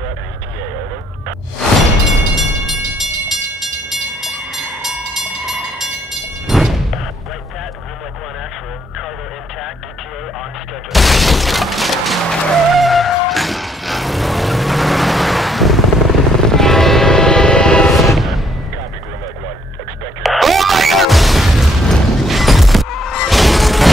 Zebra, ETA, over.